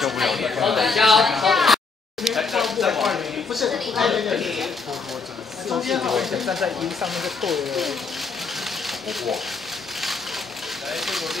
救不了你。等一下。不是，中间好像站在上那个对了。哇！来，最左边。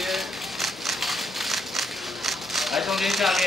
来，中间下面。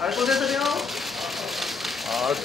来，中间这边哦。好，接。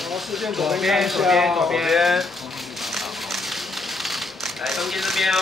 然后视线左边，左边，左边。来，中间这边哦。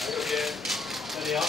来，右边，这里哦。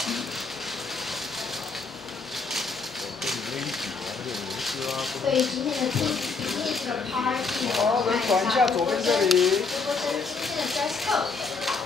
对今天的 team 今天的 party，好，我们转一下左边这里。直播间今天的 dress code，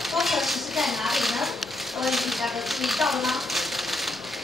风格实施在哪里呢？各位女大哥注意到了吗？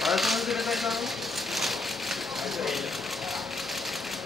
来，中间这边再一张。来这里，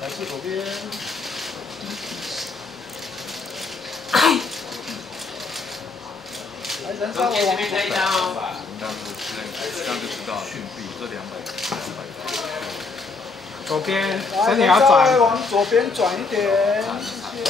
来是左边。左。边，身体要转，往左边转一点，谢谢。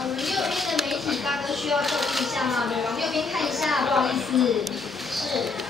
我们右边的媒体大哥需要注意一下吗？往右边看一下，不好意思，是。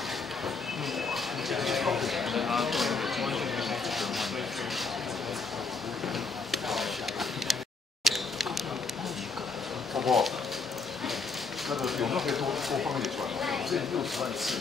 那个有没有可以多多放一点出来？我这里六十万次。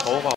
头发。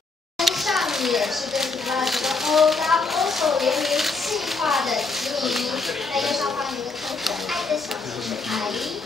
上也是跟 Plus 的 Oda Also 联名计划的吉米，在右上方有一个很可爱的小天使阿姨。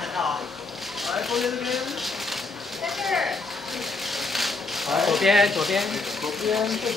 看到啊？来，中间这边。在这儿。来，左边，左边，左边，这边。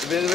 这边，这边。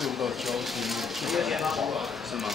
对不到焦心，是吗？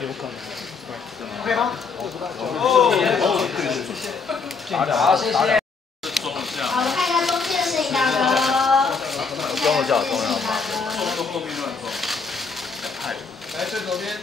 有可能，是吗？可以吗？哦，对对对，打好，谢谢。好，我们看一下中间的摄影大哥。装了架，装了大装后面乱装。太。来，最左边。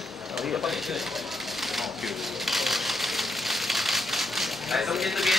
来，中间这边。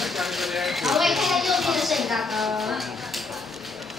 来，下面这边。好，我也看一下右边的摄影大哥。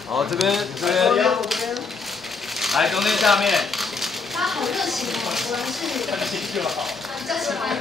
好，这边，这边。来，中间下面。他好热情哦，果然是。热情就好。比较喜欢。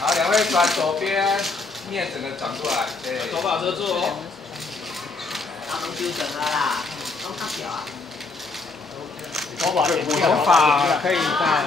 好，两位转左边，面整个转过来，对。头发遮住哦。他们就整了啦，都看表啊。头发，头发可以看。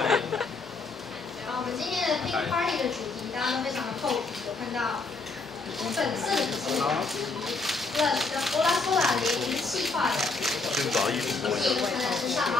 好，我们今天的 Pink Party 的主题，大家都非常的厚有看到粉色的主题。Plus 的波拉波拉联名企划的，先把衣服脱一下。穿在身上啊。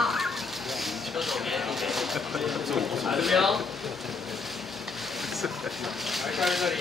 来这边。来下面这里。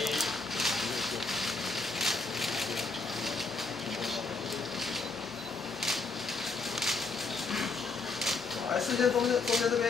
来，视线中间，中间这边。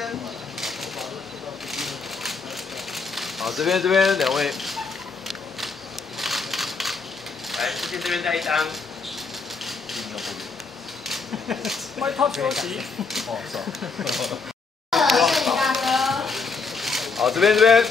好，这边这边两位。来，视线这边带一张。外套休息。哦，是呃，摄影大哥。好，这边这边。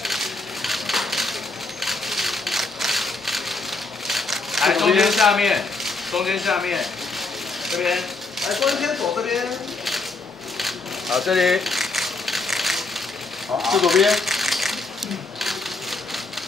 来，中间下面，中间下面，这边。来，中间左这边。好，这里。好，最左边。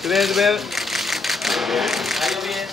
这边这边。来右边。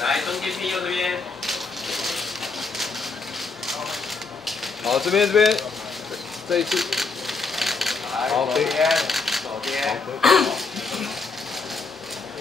来中间偏右这边。好，这边这边。这一次。好，左边，左边。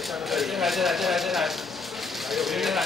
进来，进来，进来，进来。来右边，进来。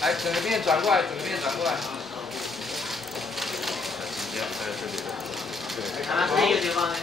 来，整个面转过来，整个面转过来。对。看他这个地方呢。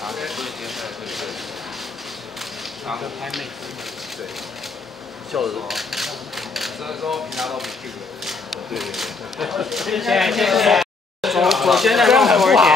好，这里接下来这里。哪个拍美？对。笑的多。所以说平常都不 Q 的。对对。谢谢谢谢。左左先再让我一点。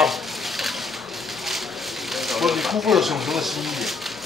我你辜负了熊熊的心意。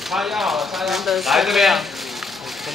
插腰好了，插腰。来这边，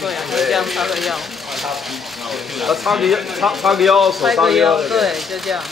对，就这样插个腰，他插个腰，插插个腰，手插个腰，对，就这样。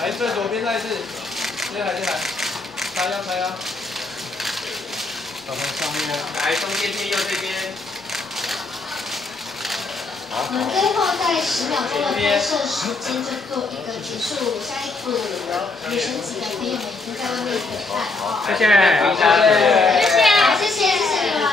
来最左边那一次，接来接来，插腰插腰。来中间偏右这边，我们最后在十秒钟的拍摄时间就做一个结束。下一组女神级的朋友们已经在外面等待了。谢。谢，谢。谢，谢。谢，谢。谢你们，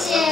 谢。谢。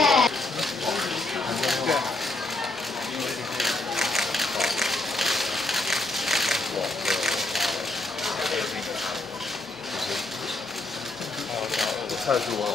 太多了。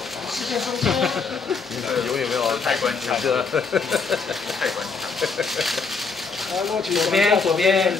永远没有太官腔的，太官腔。左边，左边。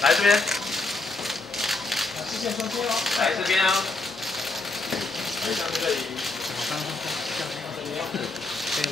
来这边，来这边哦。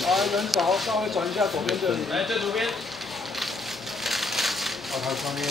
啊，人少，稍微转一下左边这里。来最左边，哦，它上面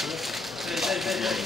这里这里这里这里，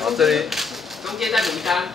好，这里，中间再补一张，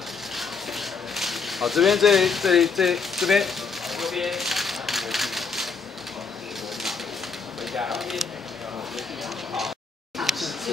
好，这边，这，这，这这边，右边。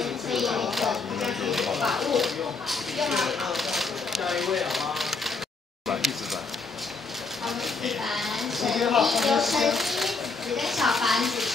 所以有一个大家可以把握，用好。下一位好吗？板一直板。好，我们四班陈一由陈一子跟小凡组成。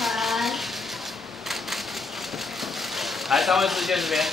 来三位视线这边，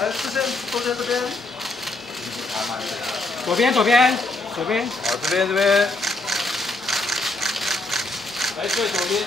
来，视线中间这边。左边，左边，左边。好，这边，这边，来最左边，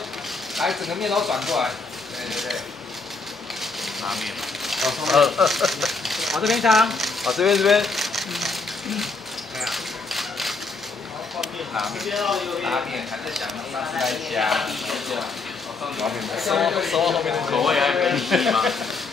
来整个面都转过来。对对对。拉面，呃，好，这边张。好，这边，这边，拉面，拉面还在想上次来加，收后面的口味还可以吗？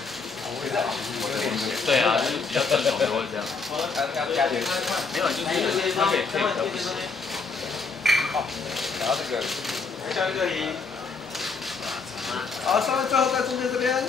对啊，就是比较正统的会这样。没有，就是它可以配合不行。然后这个，下一个一。好，稍微最后在中间这边。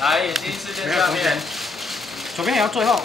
来，眼睛视线下面，左边也要最后。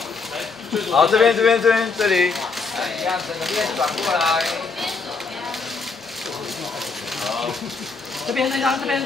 好，这边，这边，这边，这里，来一样，整个面转过来。好，这边那张，这边。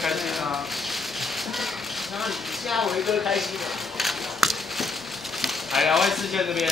开心啊！下我一个开心。来，两位视线这边，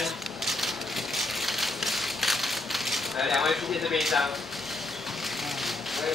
来，两位出现这边一张。来，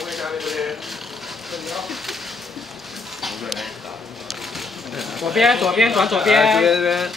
问下面这边。左边，左边，转左边，这边，边。这边，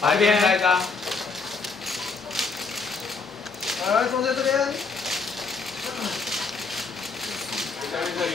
来这边开一张，来，中间这边。下面这里。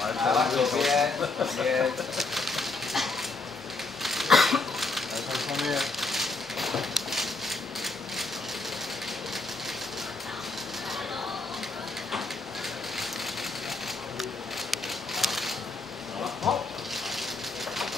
来往左边，左边。来看上面，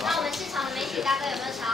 那我们现场的媒体大哥有没有想要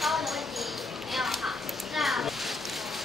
发问的问题？没有，好，那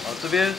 好，这边，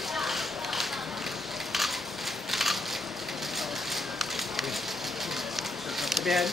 这边。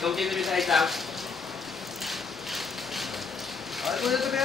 中间这边再一张。来，中间这边。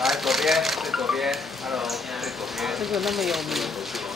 来左边，最左边，Hello，最左边。这个那么有名。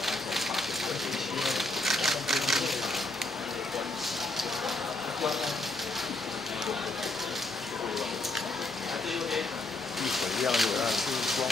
一水亮有暗星光。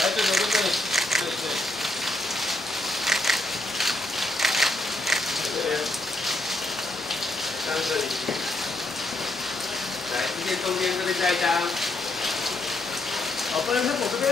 来最左边这里，对对。这边。张这里。来，今天中间这边再一张。哦，不能看左边。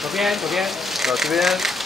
左边，左边。左，这边。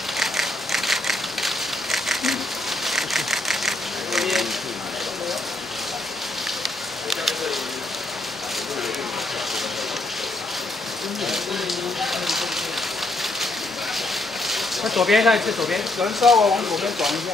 那左边再一次，左边。有人稍微往左边转一下。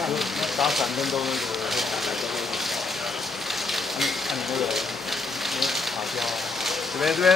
打闪灯都那个。看看你那个，卡胶。这边这边。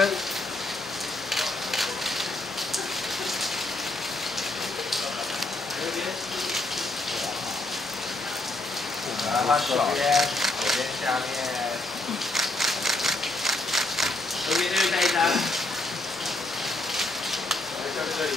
左边，左边下面。右边这边再一张。来，这里。右边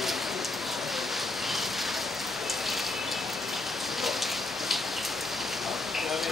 拍两看，右边。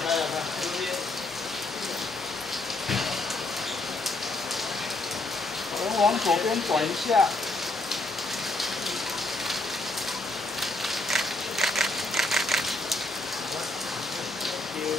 我们往左边转一下。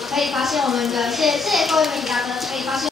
可以发现我们的，谢谢谢各位媒体大哥，可以发现。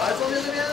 来，中间这边。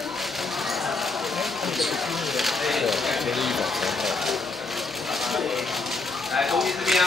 来，中间这边啊。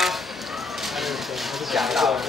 夹到了。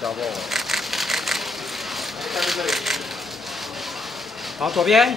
夹爆了。下面这里。好，左边。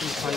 嗯，快了。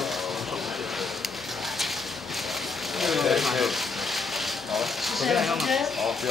好，左边。来干嘛？好，不要。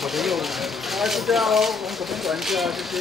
我的右。来，是这样哦，往左边。转一下，谢谢。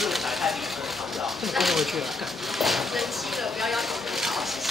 这么快就回去了？人气的不要要求很高，谢谢。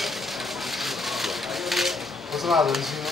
不是那人气吗？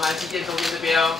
来，中间这边哦。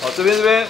好，这边这边。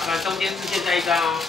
麻烦中间支线再一张哦。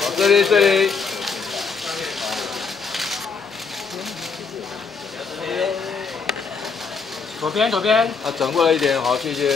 好，这里这里。左边左边。啊，转过来一点，好，谢谢。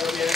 右边。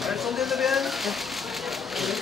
来，中间这边。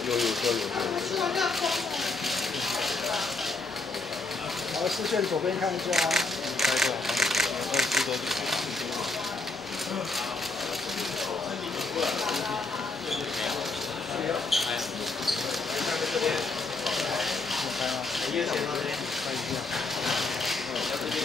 有有车有车。好，视线左边看一下。开个二十多右前方这边。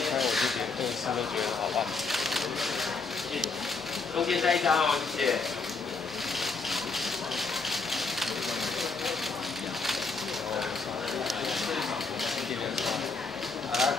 开我这点动次都觉得好棒。中间再一张哦，谢谢。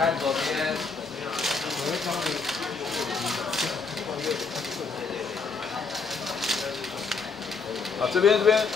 看左边。啊，这边这边。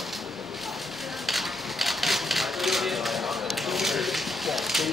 今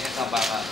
天上班了。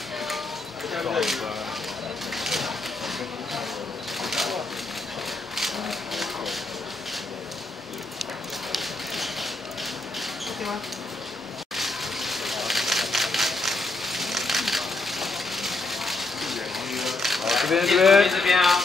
边这边间。这边啊。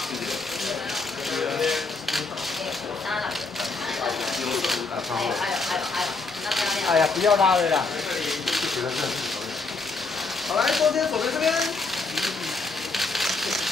哎呀，不要拉了呀。好，来，中间左边这边。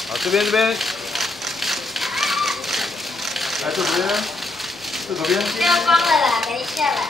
好，这边这边。来这边，这左边。掉光了啦，等一下啦。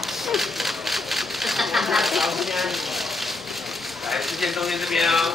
来，视线中间这边啊。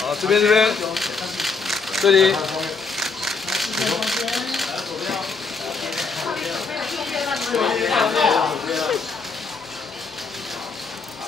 好，这边这边。这里。好，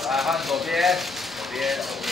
来换左边，左边，左边。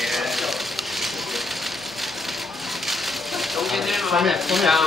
中间这边麻烦再一张哦。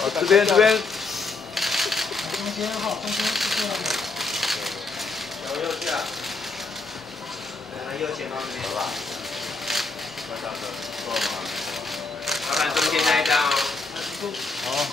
好，这边这边。中间哈，中间视线。右右下。来，右前方这边。好吧。麻烦中间那一张哦。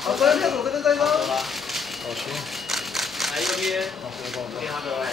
好，这边左这边再一张。好，行。来右边。右边好各位。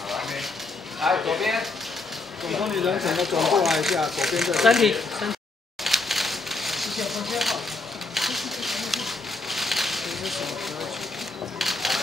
好了。来左边。从你人整个转过来一下，左边的身体身体。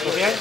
左边。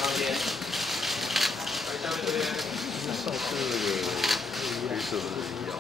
上次那个绿色不是一样？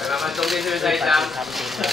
来，麻烦中间这边。再一张。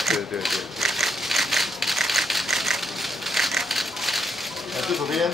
对对对。来，最左边。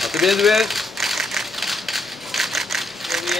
好，这边。这边。这边。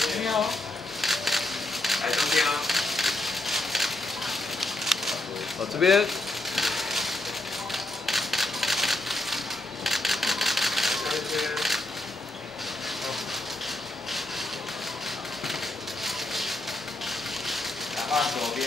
这边。哦。来中间哦。好，这边。左边。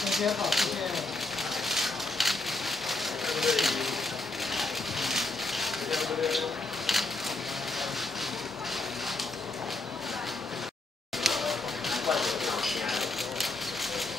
中间好，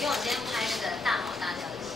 我今天拍那个大吼大叫的戏，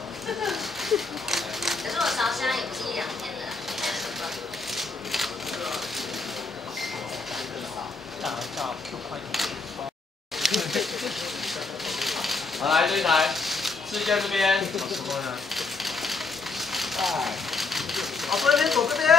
可是我烧虾也不是一两天的，大大就快好，来这一台，试一下这边。好，这边左这边。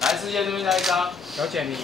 来，试一下这边那一张。小姐，你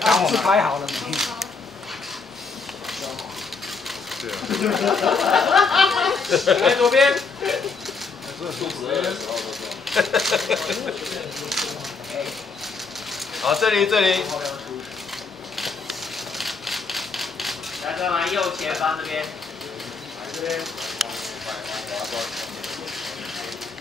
档次拍好了吗？对啊。来左边。好，这里这里。来，再来，右前方这边。来这边。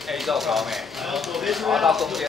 哎，绕高没？左边滑到中间。